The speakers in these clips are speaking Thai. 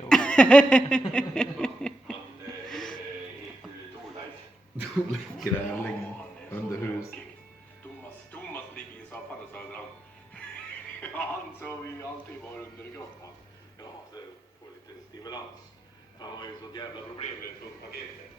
och. Han Torleif. Grävling under hus. Thomas, Thomas ligger i soffan och söder han. Han sover ju alltid bara under kroppen. Ja, så får lite stimulans. För han har ju sånt jävla problem med fullpaketet.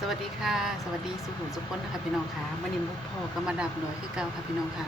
สวัสดีค่ะ สวัสดีสุขุมสุขคนนะคะพี่น้องคะมันนี้มุกพอก็มาดับหน่อยคือเก่าค่ะพี่น้องคะ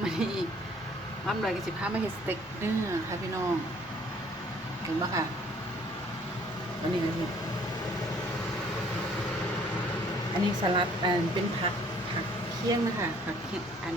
มันนี้มัมหน่อยกับสิบห้ามาเฮ็ดสเต็กเนื้อค่ะพี่น้องเห็นปะค่ะอันนี้ค่ะพี่อันนี้สลัดอันเป็นผักผักเคี่ยงนะคะผักเคี่ยงอัน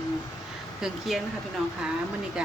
เครื่องเคี่ยงนะคะพี่น้องคะมันนี้ก็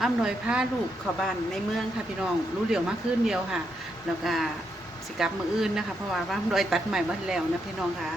อ้ำหน่อยผ้าลูกข้าบ้านในเมืองค่ะพี่น้องรู้เดียวมากขึ้นเดียวค่ะ แล้วก็ สิกับมืออื่นนะคะ เพราะว่าว่าโดยตัดใหม่บ้านแล้วนะพี่น้องคะ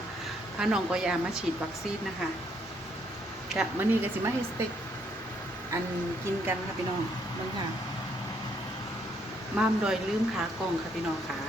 พาน้องก็ยามาฉีดวัคซีนนะคะกะมื่อนี้ก็สิมาเฮสเต็กอันกินกันค่ะพี่น้องน้องค่ะมามโดยลืมขากล่องค่ะพี่น้องขา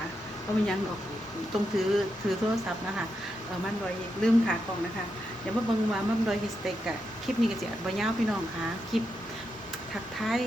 เพราะมันยังดอกต้องถือถือโทรศัพท์นะคะเออมันโดยลืมขากล่องนะคะเดี๋ยวมาเบิ่งว่ามัมโดยเฮสเต็กอะคลิปนี้ก็จะบ่ยาวพี่น้องค่ะคลิปทักทาย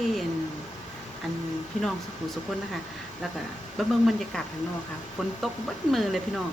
อันพี่น้องสุขุสุขคนนะคะ แล้วก็เบิ่งบรรยากาศข้างนอกค่ะฝนตกบัดมือเลยพี่น้อง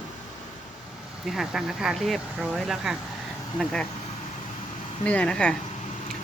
นี่ค่ะตั้งกระทะเรียบร้อยแล้วค่ะแล้วก็เนื้อนะคะ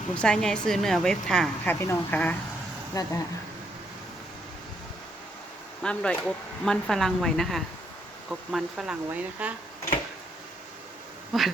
ลูกชายใหญ่ซื้อเนื้อไว้ถ่าค่ะพี่น้องค่ะแล้วก็มามดอยอบมันฝรั่งไว้นะคะอบมันฝรั่งไว้นะคะวัด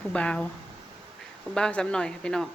ผู้บ่าว ผู้บ่าวสำหน่อยค่ะพี่น้อง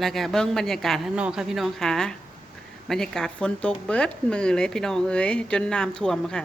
แล้วก็เบิ้งบรรยากาศข้างนอกค่ะพี่น้องคะบรรยากาศฝนตกเบิดมือเลยพี่น้องเอ้ยจนน้ำท่วมค่ะ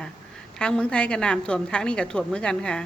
ทางเมืองไทยก็น้ำท่วมทางนี้ก็ท่วมเหมือนกันค่ะ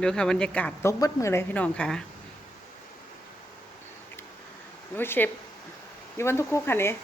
ดูค่ะบรรยากาศตกเบิดมือเลยพี่น้องค่ะดูเชฟยูวันทุกคุกค่ะเนี่ย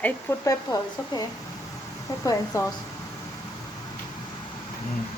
ไอ้ put pepper is okay pepper and sauce Mm.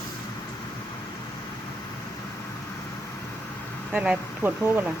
หลายถั่วโพกันล่ะ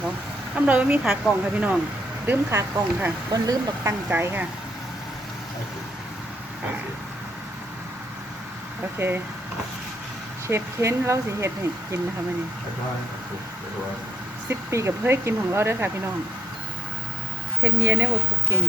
เนาะน้ำเราไม่มีขากล่องค่ะพี่น้องลืมขากล่องค่ะต้นลืมแบบตั้งใจค่ะ โอเค เชฟเคนเราสิเฮ็ดให้กินนะคะวันนี้สิบปีกับเพื่อกินของเราด้วยค่ะพี่น้อง เทนเนียเนี่ยคุกกิน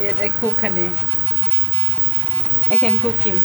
เอ็ดไอคุกคันนี้ ไอเคนคุกกิน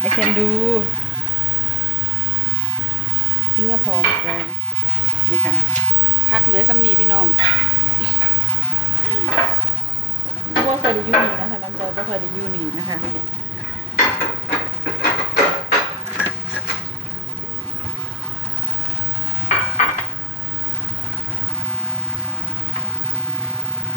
ไอเคนดูทิ้งก็พอแกนนี่ค่ะพักเหลือสำนีพี่น้องว่าเคยได้ยูนีนะคะน้ำจอยว่าเคยได้ยูนีนะคะ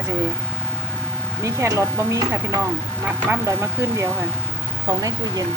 ว่าสิมีแค่รถบ่มีค่ะพี่น้องมาบ้ามดอยมาขึ้นเดียวค่ะ ของในตู้เย็น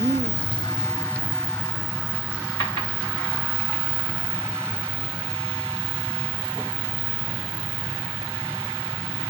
อืม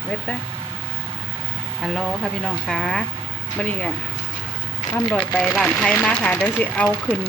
เวทนะฮัลโหลค่ะพี่น้องคะมื่อนี้อะบ้ามดอยไปร้านไทยมาค่ะ เดี๋ยวสิเอาขึ้น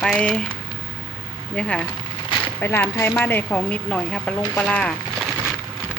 ไป เนี่ยค่ะ ไปร้านไทยมาได้ของนิดหน่อยค่ะปลาลงปลาร้า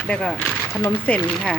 แล้วก็ขนมเส้นค่ะ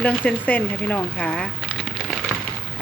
เรื่องเส้นๆค่ะพี่น้องค่ะ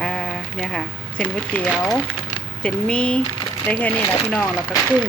อ่าเนี่ยค่ะ เส้นก๋วยเตี๋ยวเส้นมีได้แค่นี้แหละพี่น้องแล้วก็กุ้ง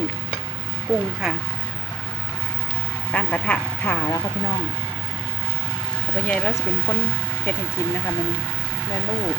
กุ้งค่ะตั้งกระทะถาแล้วค่ะพี่น้องเอาไปใหญ่แล้วจะเป็นคนเฮ็ดให้กินนะคะ มันแม่ลูก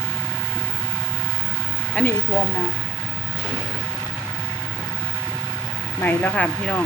อันนี้อีกรวมนะ ใหม่แล้วค่ะพี่น้อง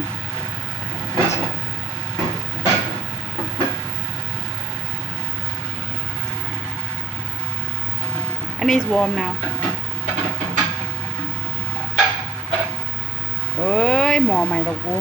อันนี้ is warm now เอ้ย หมอใหม่ดอกกู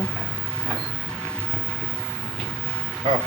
Oh,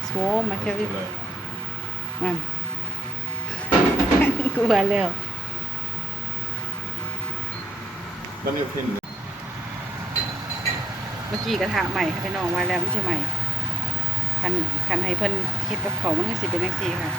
It's warm I tell you sådär. มันกูว่าแล้ว Den är fin. เมื่อกี้กระทะใหม่ค่ะพี่น้องว่าแล้วไม่ใช่ใหม่คันคันให้เพิ่นเฮ็ดกับเขาวมันก็สิเป็นจังซี่ค่ะ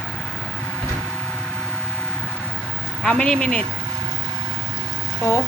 How many minutes four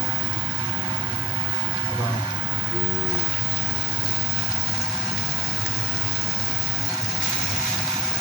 Bra. อืม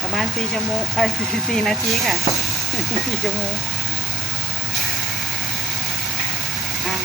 ประมาณสี่ชั่วโมงเอ้ยสี่นาทีค่ะสี่ชั่วโมงอะ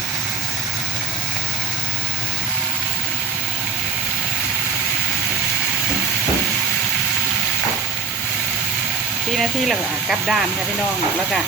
สี่นาทีแล้วก็กลับด้านค่ะพี่น้องแล้วก็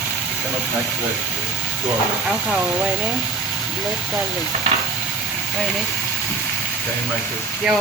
เอาเขาไว้ในรถก่อนเลยไว้ใน Kan ju märka upp. เดี๋ยว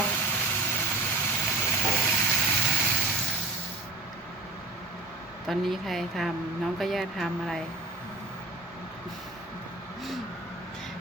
ตอนนี้ใครทำน้องก็แยกทำอะไร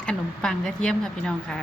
ขนมปังกระเทียมค่ะพี่น้องค่ะ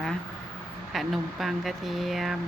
ขนมปังกระเทียม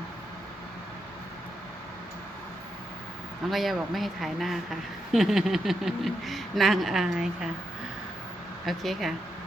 น้องก็ยาบอกไม่ให้ถ่ายหน้าค่ะ นางอายค่ะ โอเคค่ะ